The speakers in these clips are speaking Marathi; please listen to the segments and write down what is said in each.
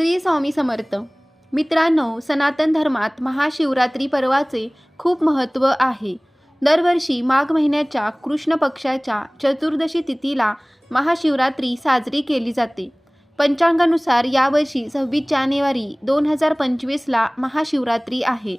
श्री स्वामी समर्थ. मित्रांनो सनातन धर्मात महाशिवरात्री पर्वाचे खूप महत्त्व आहे. दरवर्षी माघ महिन्याच्या कृष्ण पक्षाच्या चतुर्दशी तिथीला महाशिवरात्री साजरी केली जाते. पंचांगानुसार यावर्षी सव्वीस जानेवारी दोन हजार पंचवीसला महाशिवरात्री आहे.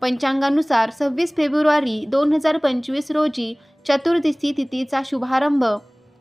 पंचांगानुसार सव्वीस फेब्रुवारी दोन हजार पंचवीस रोजी चतुर्दशी तिथीचा शुभारंभ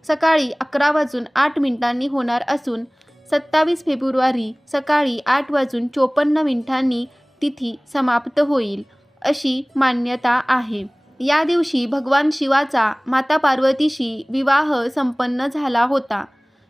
सकाळी अकरा वाजून आठ मिनिटांनी होणार असून सत्तावीस फेब्रुवारी सकाळी आठ वाजून चोपन्न मिनिटांनी तिथी समाप्त होईल अशी मान्यता आहे. या दिवशी भगवान शिवाचा माता पार्वतीशी विवाह संपन्न झाला होता.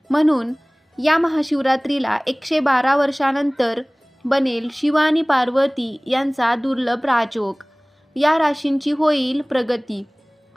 म्हणून या महाशिवरात्रीला एकशे बारा वर्षानंतर बनेल शिव आणि पार्वती यांचा दुर्लभ राजयोग या राशींची होईल प्रगती.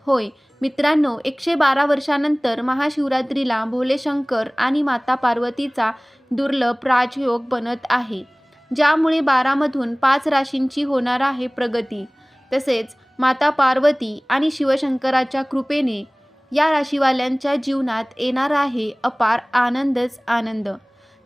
होय मित्रांनो एकशे बारा वर्षानंतर महाशिवरात्रीला भोलेशंकर आणि माता पार्वतीचा दुर्लभ राजयोग बनत आहे ज्यामुळे बारामधून पाच राशींची होणार आहे प्रगती. तसेच माता पार्वती आणि शिवशंकराच्या कृपेने या राशीवाल्यांच्या जीवनात येणार आहे अपार आनंदच आनंद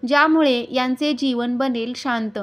ज्यामुळे यांचे जीवन बनेल शांत.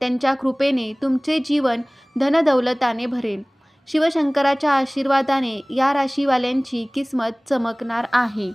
त्यांच्या कृपेने तुमचे जीवन धनदौलताने भरेल. शिवशंकराच्या आशीर्वादाने या राशीवाल्यांची किस्मत चमकणार आहे.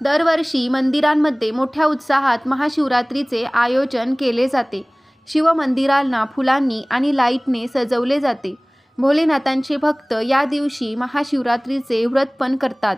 दरवर्षी मंदिरांमध्ये मोठ्या उत्साहात महाशिवरात्रीचे आयोजन केले जाते. शिवमंदिरांना फुलांनी आणि लाईटने सजवले जाते. भोलेनाथांचे भक्त या दिवशी महाशिवरात्रीचे व्रत पण करतात.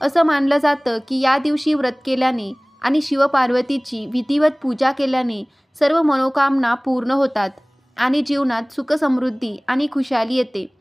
असं मानलं जातं की या दिवशी व्रत केल्याने आणि शिवपार्वतीची विधिवत पूजा केल्याने सर्व मनोकामना पूर्ण होतात आणि जीवनात सुखसमृद्धी आणि खुशाली येते.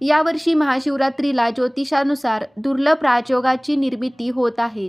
यावर्षी महाशिवरात्रीला ज्योतिषानुसार दुर्लभ राजयोगाची निर्मिती होत आहे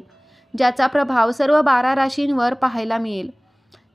ज्याचा प्रभाव सर्व बारा राशींवर पाहायला मिळेल.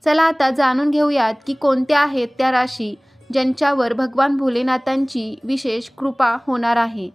चला आता जाणून घेऊयात की कोणत्या आहेत त्या राशी ज्यांच्यावर भगवान भोलेनाथांची विशेष कृपा होणार आहे.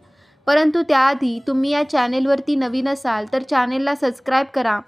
परंतु त्याआधी तुम्ही या चॅनेलवरती नवीन असाल तर चॅनेलला सबस्क्राईब करा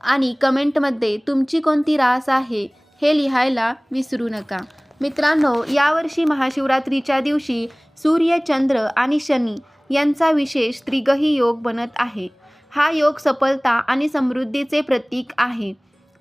आणि कमेंटमध्ये तुमची कोणती रास आहे हे लिहायला विसरू नका. मित्रांनो यावर्षी महाशिवरात्रीच्या दिवशी सूर्य चंद्र आणि शनी यांचा विशेष त्रिगही योग बनत आहे. हा योग सफलता आणि समृद्धीचे प्रतीक आहे.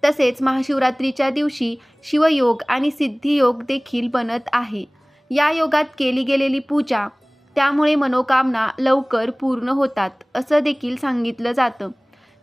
तसेच महाशिवरात्रीच्या दिवशी शिवयोग आणि सिद्धियोग देखील बनत आहे. या योगात केली गेलेली पूजा त्यामुळे मनोकामना लवकर पूर्ण होतात असं देखील सांगितलं जातं.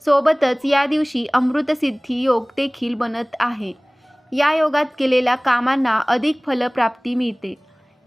सोबतच या दिवशी अमृतसिद्धी योग देखील बनत आहे. या योगात केलेल्या कामांना अधिक फलप्राप्ती मिळते.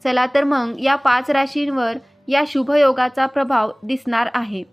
चला तर मग या पाच राशींवर या शुभयोगाचा प्रभाव दिसणार आहे.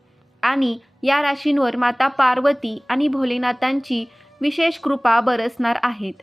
आणि या राशींवर माता पार्वती आणि भोलेनाथांची विशेष कृपा बरसणार आहेत.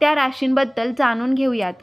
त्या राशींबद्दल जाणून घेऊयात.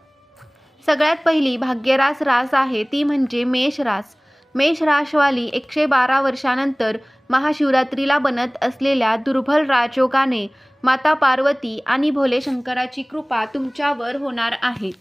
सगळ्यात पहिली भाग्यरास रास आहे ती म्हणजे मेष रास. मेष राशवाली एकशे बारा वर्षानंतर महाशिवरात्रीला बनत असलेल्या दुर्बल राजयोगाने माता पार्वती आणि भोले शंकराची कृपा तुमच्यावर होणार आहे.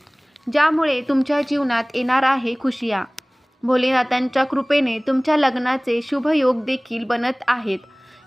ज्यामुळे तुमच्या जीवनात येणार आहे खुशिया. भोलेनाथांच्या कृपेने तुमच्या लग्नाचे शुभ योग देखील बनत आहेत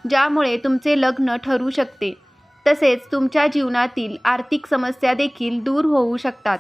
ज्यामुळे तुमचे लग्न ठरू शकते. तसेच तुमच्या जीवनातील आर्थिक समस्या देखील दूर होऊ शकतात.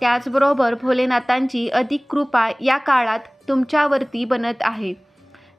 त्याचबरोबर भोलेनाथांची अधिक कृपा या काळात तुमच्यावरती बनत आहे.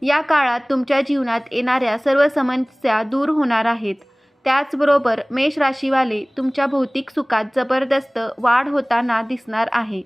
या काळात तुमच्या जीवनात येणाऱ्या सर्व समस्या दूर होणार आहेत. त्याचबरोबर मेष राशीवाले तुमच्या भौतिक सुखात जबरदस्त वाढ होताना दिसणार आहे.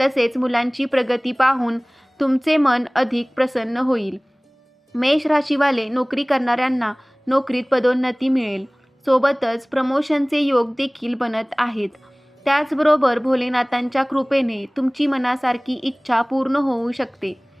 तसेच मुलांची प्रगती पाहून तुमचे मन अधिक प्रसन्न होईल. मेष राशीवाले नोकरी करणाऱ्यांना नोकरीत पदोन्नती मिळेल. सोबतच प्रमोशनचे योग देखील बनत आहेत. त्याचबरोबर भोलेनाथांच्या कृपेने तुमची मनासारखी इच्छा पूर्ण होऊ शकते.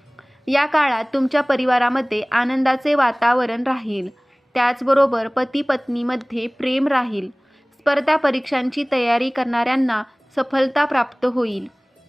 या काळात तुमच्या परिवारामध्ये आनंदाचे वातावरण राहील. त्याचबरोबर पती पत्नीमध्ये प्रेम राहील. स्पर्धा परीक्षांची तयारी करणाऱ्यांना सफलता प्राप्त होईल.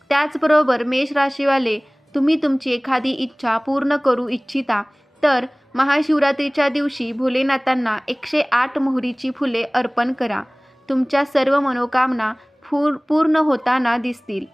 त्याचबरोबर मेष राशीवाले तुम्ही तुमची एखादी इच्छा पूर्ण करू इच्छिता तर महाशिवरात्रीच्या दिवशी भोलेनाथांना एकशे आठ मोहरीची फुले अर्पण करा. तुमच्या सर्व मनोकामना फूर पूर्ण होताना दिसतील.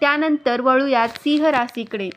त्यानंतर वळूयात सिंह राशीकडे.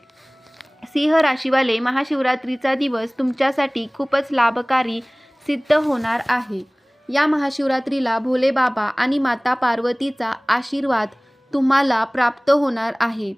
सिंह राशीवाले महाशिवरात्रीचा दिवस तुमच्यासाठी खूपच लाभकारी सिद्ध होणार आहे. या महाशिवरात्रीला भोले बाबा आणि माता पार्वतीचा आशीर्वाद तुम्हाला प्राप्त होणार आहे.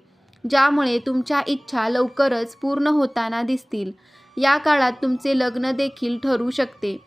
ज्यामुळे तुमच्या इच्छा लवकरच पूर्ण होताना दिसतील. या काळात तुमचे लग्न देखील ठरू शकते.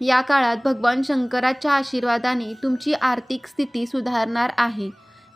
या काळात भगवान शंकराच्या आशीर्वादाने तुमची आर्थिक स्थिती सुधारणार आहे.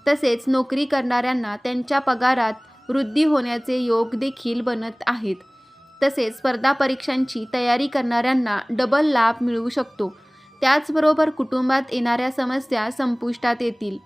तसेच नोकरी करणाऱ्यांना त्यांच्या पगारात वृद्धी होण्याचे योग देखील बनत आहेत. तसेच स्पर्धा परीक्षांची तयारी करणाऱ्यांना डबल लाभ मिळू शकतो. त्याचबरोबर कुटुंबात येणाऱ्या समस्या संपुष्टात येतील.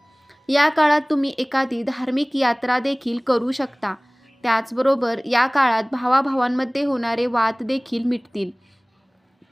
या काळात तुम्ही एखादी धार्मिक यात्रा देखील करू शकता. त्याचबरोबर या काळात भावाभावांमध्ये होणारे वाद देखील मिटतील.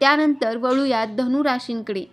त्यानंतर वळूयात धनुराशींकडे.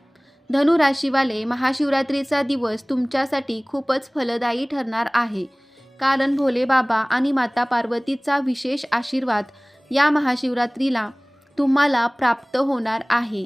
धनुराशीवाले महाशिवरात्रीचा दिवस तुमच्यासाठी खूपच फलदायी ठरणार आहे. कारण भोले बाबा आणि माता पार्वतीचा विशेष आशीर्वाद या महाशिवरात्रीला तुम्हाला प्राप्त होणार आहे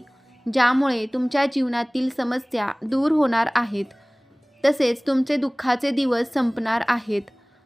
ज्यामुळे तुमच्या जीवनातील समस्या दूर होणार आहेत. तसेच तुमचे दुःखाचे दिवस संपणार आहेत.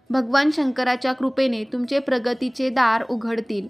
भगवान शंकराच्या कृपेने तुमचे प्रगतीचे दार उघडतील.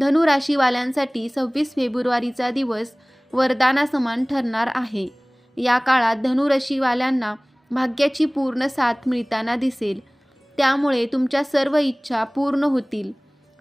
धनुराशीवाल्यांसाठी सव्वीस फेब्रुवारीचा दिवस वरदानासमान ठरणार आहे. या काळात धनुराशीवाल्यांना भाग्याची पूर्ण साथ मिळताना दिसेल. त्यामुळे तुमच्या सर्व इच्छा पूर्ण होतील.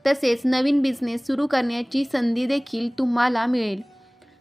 तसेच नवीन बिझनेस सुरू करण्याची संधी देखील तुम्हाला मिळेल.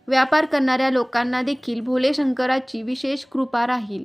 व्यापार करणाऱ्या लोकांना देखील भोले शंकराची विशेष कृपा राहील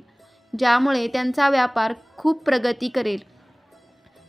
ज्यामुळे त्यांचा व्यापार खूप प्रगती करेल.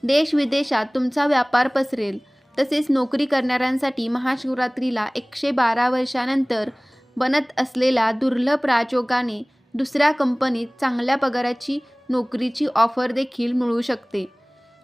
देश विदेशात तुमचा व्यापार पसरेल. तसेच नोकरी करणाऱ्यांसाठी महाशिवरात्रीला एकशे बारा वर्षानंतर बनत असलेल्या दुर्लभ राजयोगाने दुसऱ्या कंपनीत चांगल्या पगाराची नोकरीची ऑफर देखील मिळू शकते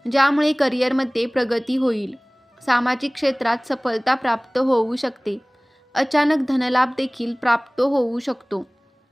ज्यामुळे करिअरमध्ये प्रगती होईल. सामाजिक क्षेत्रात सफलता प्राप्त होऊ शकते. अचानक धनलाभ देखील प्राप्त होऊ शकतो.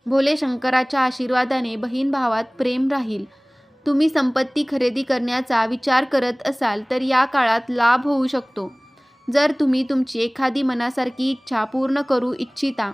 भोले शंकराच्या आशीर्वादाने बहीण भावात प्रेम राहील. तुम्ही संपत्ती खरेदी करण्याचा विचार करत असाल तर या काळात लाभ होऊ शकतो. जर तुम्ही तुमची एखादी मनासारखी इच्छा पूर्ण करू इच्छिता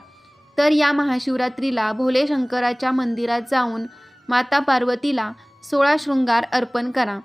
तर या महाशिवरात्रीला भोले शंकराच्या मंदिरात जाऊन माता पार्वतीला सोळा शृंगार अर्पण करा.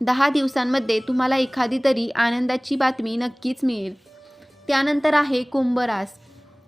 दहा दिवसांमध्ये तुम्हाला एखादी तरी आनंदाची बातमी नक्कीच मिळेल. त्यानंतर आहे कुंभरास.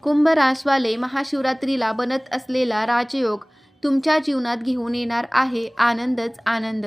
कुंभरासवाले महाशिवरात्रीला बनत असलेला राजयोग तुमच्या जीवनात घेऊन येणार आहे आनंदच आनंद.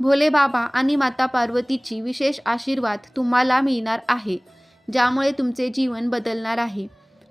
भोले बाबा आणि माता पार्वतीची विशेष आशीर्वाद तुम्हाला मिळणार आहे ज्यामुळे तुमचे जीवन बदलणार आहे.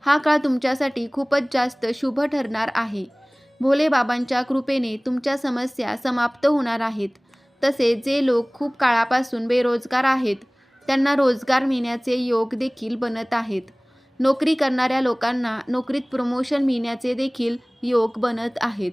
हा काळ तुमच्यासाठी खूपच जास्त शुभ ठरणार आहे. भोलेबाबांच्या कृपेने तुमच्या समस्या समाप्त होणार आहेत. तसेच जे लोक खूप काळापासून बेरोजगार आहेत त्यांना रोजगार मिळण्याचे योग देखील बनत आहेत. नोकरी करणाऱ्या लोकांना नोकरीत प्रमोशन मिळण्याचे देखील योग बनत आहेत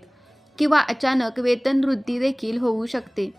किंवा अचानक वेतन वृद्धी देखील होऊ शकते.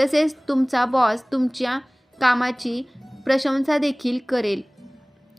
तसेच तुमचा बॉस तुमच्या कामाची प्रशंसा देखील करेल.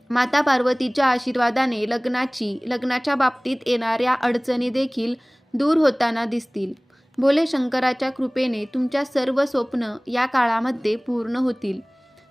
माता पार्वतीच्या आशीर्वादाने लग्नाची लग्नाच्या बाबतीत येणाऱ्या अडचणी देखील दूर होताना दिसतील. भोले शंकराच्या कृपेने तुमच्या सर्व स्वप्न या काळामध्ये पूर्ण होतील.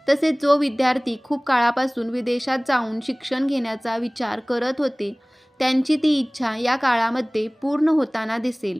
तसेच जो विद्यार्थी खूप काळापासून विदेशात जाऊन शिक्षण घेण्याचा विचार करत होते त्यांची ती इच्छा या काळामध्ये पूर्ण होताना दिसेल.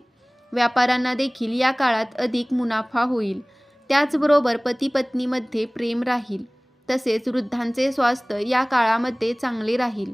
व्यापाऱ्यांना देखील या काळात अधिक मुनाफा होईल. त्याचबरोबर पती पत्नीमध्ये प्रेम राहील. तसेच वृद्धांचे स्वास्थ्य या काळामध्ये चांगले राहील.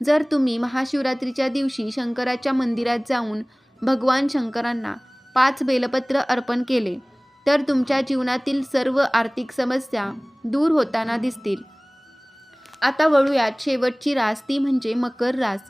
जर तुम्ही महाशिवरात्रीच्या दिवशी शंकराच्या मंदिरात जाऊन भगवान शंकरांना पाच बेलपत्र अर्पण केले तर तुमच्या जीवनातील सर्व आर्थिक समस्या दूर होताना दिसतील. आता वळूयात शेवटची रास ती म्हणजे मकर रास.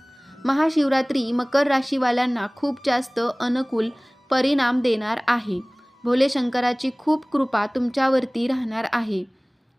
महाशिवरात्री मकर राशीवाल्यांना खूप जास्त अनुकूल परिणाम देणार आहे. भोले शंकराची खूप कृपा तुमच्यावरती राहणार आहे.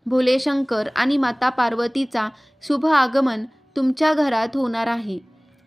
भोलेशंकर आणि माता पार्वतीचा शुभ आगमन तुमच्या घरात होणार आहे.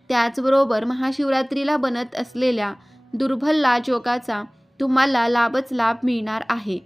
त्याचबरोबर महाशिवरात्रीला बनत असलेल्या दुर्बल लाजयोगाचा तुम्हाला लाभच लाभ मिळणार आहे.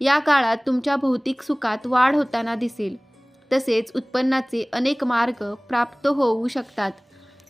या काळात तुमच्या भौतिक सुखात वाढ होताना दिसेल. तसेच उत्पन्नाचे अनेक मार्ग प्राप्त होऊ शकतात.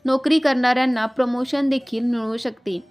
नोकरी करणाऱ्यांना प्रमोशन देखील मिळू शकते.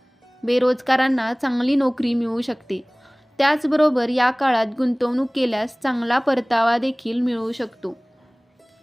बेरोजगारांना चांगली नोकरी मिळू शकते. त्याचबरोबर या काळात गुंतवणूक केल्यास चांगला परतावा देखील मिळू शकतो.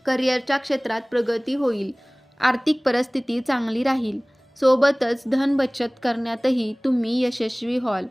करिअरच्या क्षेत्रात प्रगती होईल. आर्थिक परिस्थिती चांगली राहील. सोबतच धन बचत करण्यातही तुम्ही यशस्वी व्हाल.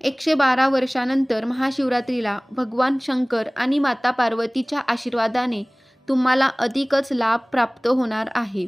एकशे बारा वर्षानंतर महाशिवरात्रीला भगवान शंकर आणि माता पार्वतीच्या आशीर्वादाने तुम्हाला अधिकच लाभ प्राप्त होणार आहे.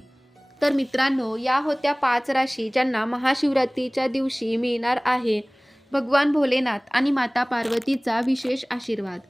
तर मित्रांनो या होत्या पाच राशी ज्यांना महाशिवरात्रीच्या दिवशी मिळणार आहे. भगवान भोलेनाथ आणि माता पार्वतीचा विशेष आशीर्वाद.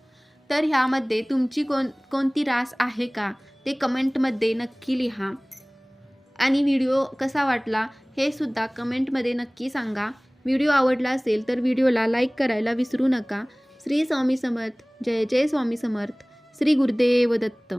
तर ह्यामध्ये तुमची कोण कोणती रास आहे का? ते कमेंटमध्ये नक्की लिहा. आणि व्हिडिओ कसा वाटला हे सुद्धा कमेंटमध्ये नक्की सांगा. व्हिडिओ आवडला असेल तर व्हिडिओला लाईक करायला विसरू नका. श्री स्वामी समर्थ जय जय स्वामी समर्थ. श्री गुरुदेव दत्त.